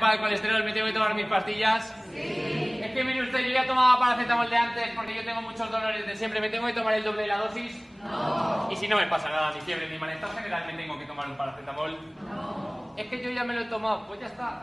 para el colesterol, me tengo que tomar mis pastillas. Sí. Es que mire usted, yo ya tomaba paracetamol de antes porque yo tengo muchos dolores de siempre. ¿Me tengo que tomar el doble de la dosis? No. Y si no me pasa nada, ni fiebre ni malestar general, me tengo que tomar un paracetamol. No. Es que yo ya me lo he tomado, pues ya está.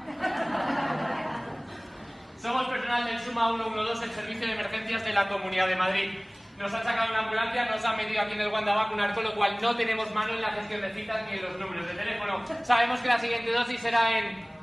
Somos personal del Suma 112, el servicio de emergencias de la Comunidad de Madrid. Nos han sacado una ambulancia, nos han metido aquí en el Wanda a vacunar, con lo cual no tenemos mano en la gestión de citas ni en los números de teléfono. Sabemos que la siguiente dosis será en...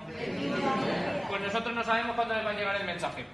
Pues nosotros no sabemos cuándo les va a llegar el mensaje.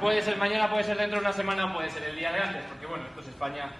Puede ser mañana, puede ser dentro de una semana, puede ser el día de antes, porque bueno, esto es España.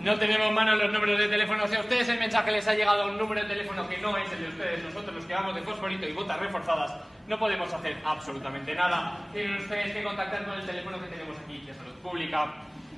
No tenemos mano en los números de teléfono. Si a ustedes el mensaje les ha llegado a un número de teléfono que no es el de ustedes, nosotros los que vamos de fosforito y botas reforzadas, no podemos hacer absolutamente nada. Tienen ustedes que contactar con el teléfono que tenemos aquí, de Salud Pública.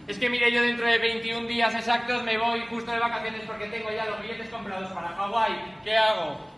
Es que mire, yo dentro de 21 días exactos me voy justo de vacaciones porque tengo ya los billetes comprados para Hawái. ¿Qué hago?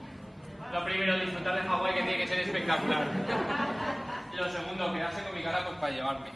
Lo primero, disfrutar de Hawái, que tiene que ser espectacular. Lo segundo, quedarse con mi cara pues, para llevarme.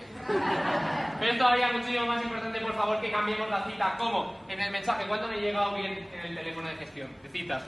Pero todavía muchísimo más importante, por favor, que cambiemos la cita. ¿Cómo? En el mensaje, ¿cuándo me he llegado bien en el teléfono de gestión de citas?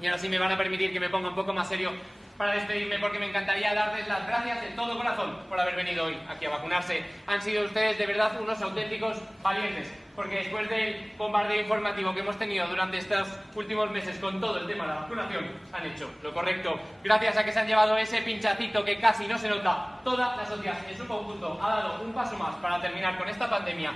Y ahora sí me van a permitir que me ponga un poco más serio para despedirme porque me encantaría darles las gracias de todo corazón por haber venido hoy aquí a vacunarse. Han sido ustedes de verdad unos auténticos valientes, porque después del bombardeo informativo que hemos tenido durante estos últimos meses con todo el tema de la vacunación, han hecho lo correcto. Gracias a que se han llevado ese pinchacito que casi no se nota, toda la sociedad en su conjunto ha dado un paso más para terminar con esta pandemia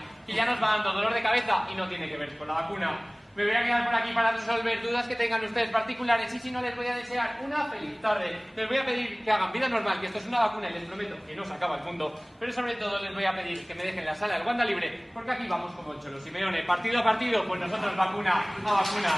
que ya nos va dando dolor de cabeza y no tiene que ver con la vacuna. Me voy a quedar por aquí para resolver dudas que tengan ustedes particulares y si no les voy a desear una feliz tarde. Les voy a pedir que hagan vida normal, que esto es una vacuna y les prometo que no se acaba el mundo. Pero sobre todo les voy a pedir que me dejen la sala del Wanda libre, porque aquí vamos como el Cholo Simeone. Partido a partido, pues nosotros vacuna a vacuna.